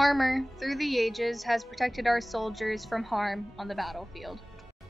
armor through the ages has protected our soldiers from harm on the battlefield.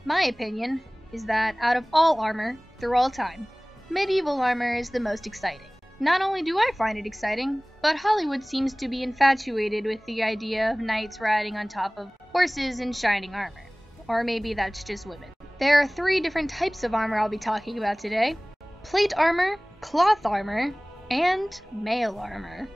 My opinion is that out of all armor through all time, medieval armor is the most exciting. Not only do I find it exciting, but Hollywood seems to be infatuated with the idea of knights riding on top of horses in shining armor. Or maybe that's just women. There are three different types of armor I'll be talking about today plate armor, cloth armor, and mail armor.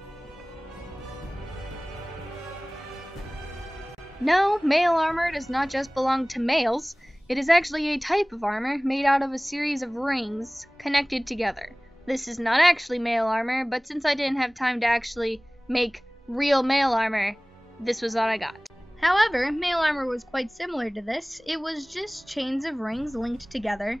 No, mail armor does not just belong to males. It is actually a type of armor made out of a series of rings connected together. This is not actually mail armor, but since I didn't have time to actually make real mail armor, this was what I got. However, mail armor was quite similar to this. It was just chains of rings linked together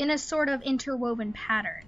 in a sort of interwoven pattern.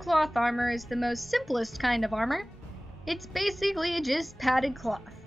Cloth armor is the most simplest kind of armor. It's basically just padded cloth.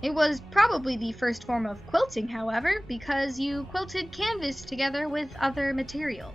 It was probably the first form of quilting, however, because you quilted canvas together with other material.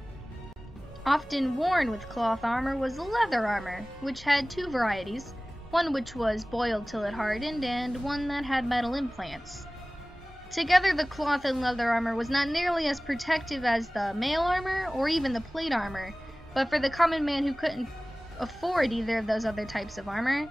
Often worn with cloth armor was leather armor, which had two varieties, one which was boiled till it hardened, and one that had metal implants. Together, the cloth and leather armor was not nearly as protective as the mail armor or even the plate armor, but for the common man who couldn't afford either of those other types of armor,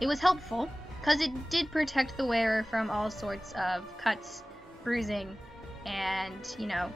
it was helpful because it did protect the wearer from all sorts of cuts, bruising, and, you know,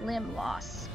limb loss.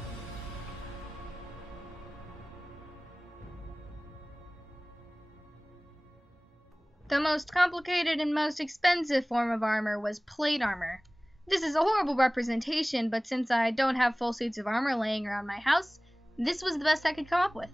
The most complicated and most expensive form of armor was plate armor. This is a horrible representation, but since I don't have full suits of armor laying around my house, this was the best I could come up with.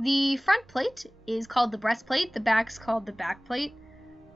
The front plate is called the breastplate, the back's called the backplate.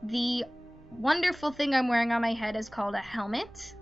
The wonderful thing I'm wearing on my head is called a helmet.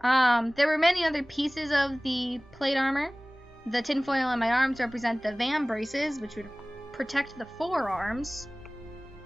Um, there were many other pieces of the plate armor. The tinfoil on my arms represent the vambraces, which would protect the forearms.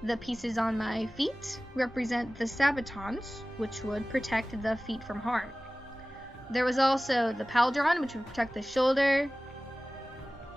The pieces on my feet represent the sabatons, which would protect the feet from harm. There was also the pauldron, which would protect the shoulder,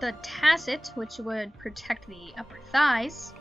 the tasset, which would protect the upper thighs.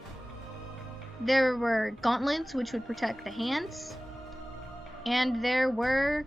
There were gauntlets, which would protect the hands. And there were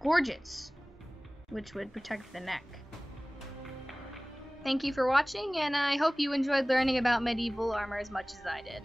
gorgets, which would protect the neck. Thank you for watching, and I hope you enjoyed learning about medieval armor as much as I did.